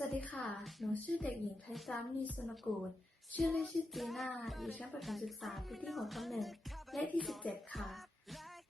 สวัสดีค่ะ หนูชื่อเด็กหญิงไทยจามีสนกูล ชื่อเล่นชื่อจีน่า อยู่ชั้นประถมศึกษาปีที่6ทับหนึ่งเลขที่ 17 ค่ะ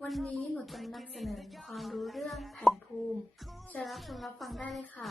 วันนี้หนูจะนำเสนอความรู้เรื่องแผนภูมิเชิญรับชมรับฟังได้เลยค่ะ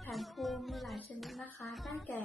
แผนภูมิมีหลายชนิดนะคะได้แก่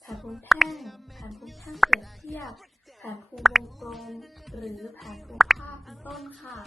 แผนภูมิแท่ง แผนภูมิแท่งเปรียบเทียบ แผนภูมิวงกลม หรือแผนภูมิภาพเป็นต้นค่ะ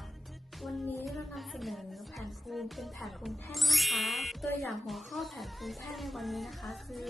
วันนี้เรานำเสนอแผนภูมิเป็นแผนภูมิแท่งนะคะ ตัวอย่างหัวข้อแผนภูมิแท่งในวันนี้นะคะ คือ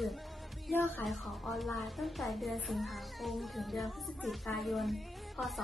ยอดขายของออนไลน์ตั้งแต่เดือนสิงหาคมถึงเดือนพฤศจิกายน พศ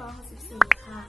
2564 ค่ะ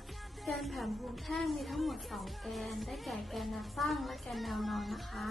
แกนแผนภูมิแท่งมีทั้งหมด 2 แกน ได้แก่แกนแนวตั้งและแกนแนวนอนนะคะ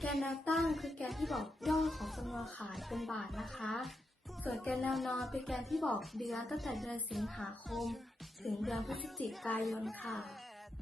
แกนแนวตั้งคือแกนที่บอกยอดของจำนวนขายเป็นบาทนะคะ ส่วนแกนแนวนอนเป็นแกนที่บอกเดือนตั้งแต่เดือนสิงหาคม ถึ เดือนพฤศจิกายนค่ะ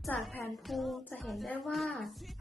จากแผนภูมิจะเห็นได้ว่า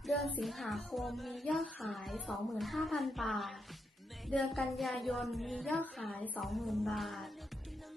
เดือนสิงหาคมมียอดขาย 25,000 บาท เดือนกันยายนมียอดขาย 20,000 บาท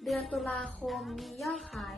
เดือนตุลาคมมียอดขาย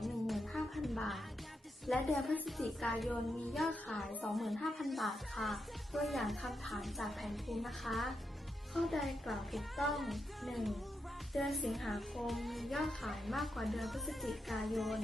15,000 บาท และเดือนพฤศจิกายนมียอดขาย 25,000 บาทค่ะตัวอย่างคำถามจากแผนภูมินะคะ ข้อใดกล่าวถูกต้อง 1. เดือนสิงหาคมมียอดขายมากกว่าเดือนพฤศจิกายน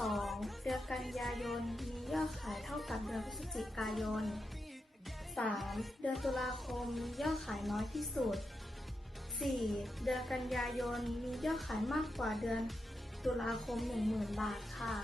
2. เดือนกันยายนมียอดขายเท่ากับเดือนพฤศจิกายน 3. เดือนตุลาคมมียอดขายน้อยที่สุด 4. เดือนกันยายนมียอดขายมากกว่าเดือนตุลาคม 10,000 บาทค่ะ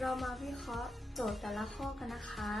เรามาวิเคราะห์โจทย์แต่ละข้อกันนะคะ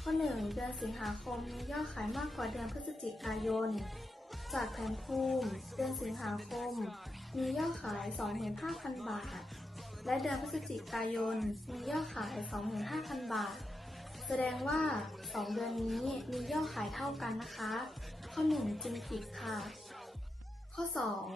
ข้อ 1 เดือนสิงหาคมมียอดขายมากกว่าเดือนพฤศจิกายน จากแผนภูมิ เดือนสิงหาคม มียอดขาย 25,000 บาท และเดือนพฤศจิกายนมียอดขาย 25,000 บาท แสดงว่า 2 เดือนนี้มียอดขายเท่ากันนะคะ ข้อ 1จึงผิดค่ะ ข้อ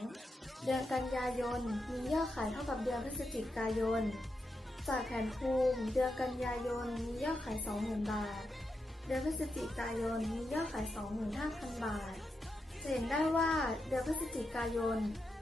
2 เดือนกันยายนมียอดขายเท่ากับเดือนพฤศจิกายน จากแผนภูมิเดือนกันยายนมียอดขาย 20,000 บาท เดือนพฤศจิกายนมียอดขาย 25,000 บาทจะเห็นได้ว่าเดือนพฤศจิกายน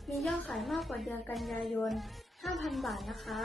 มียอดขายมากกว่าเดือนกันยายน 5,000 บาทนะคะ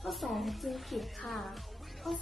ข้อ 2 จึงผิดค่ะ ข้อ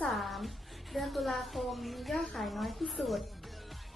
3 เดือนตุลาคมมียอดขายน้อยที่สุด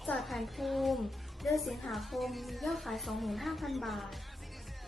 จากแผนภูมิ เดือนสิงหาคมมียอดขาย 25,000 บาท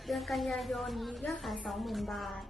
เดือนกันยายนมียอดขาย 20,000 บาท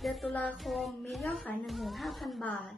เดือนตุลาคมมียอดขาย 15,000 บาท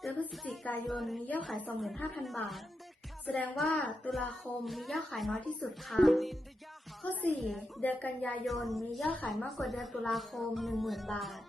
เดือนพฤศจิกายนมียอดขาย 25,000 บาท แสดงว่าตุลาคมมียอดขายน้อยที่สุดค่ะ ข้อ 4 เดือนกันยายนมียอดขายมากกว่าเดือนตุลาคม 10,000 บาท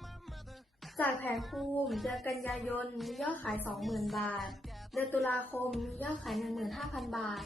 จากแผนภูมิเดือนกันยายนมียอดขาย 20,000 บาท เดือนตุลาคมมียอดขาย 15,000 บาท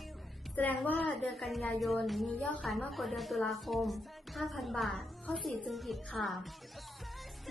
แสดงว่าเดือนกันยายนมียอดขายมากกว่าเดือนตุลาคม 5,000 บาท ข้อ 4 จึงผิดค่ะ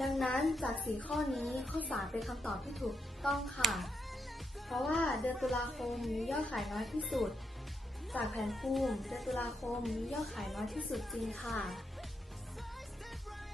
ดังนั้นจาก4ข้อนี้ข้อ 3 เป็นคำตอบที่ถูกต้องค่ะ เพราะว่าเดือนตุลาคมมียอดขายน้อยที่สุด จากแผนภูมิเดือนตุลาคมมียอดขายน้อยที่สุดจริงค่ะ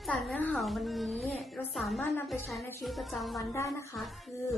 จากเนื้อหาวันนี้เราสามารถนำไปใช้ในชีวิตประจำวันได้นะคะ คือ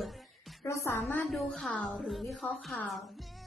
เราสามารถดูข่าวหรือวิเคราะห์ข่าว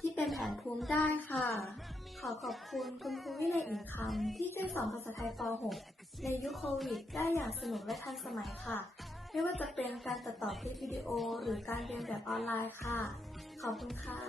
ที่เป็นแผนภูมิได้ค่ะ ขอขอบคุณคุณครูวิไลอินคำที่ช่วยสอนภาษาไทยป .6 ในยุคโควิดได้อย่างสนุกและทันสมัยค่ะไม่ว่าจะเป็นการตัดต่อคลิปวิดีโอหรือการเรียนแบบออนไลน์ค่ะ ขอบคุณค่ะ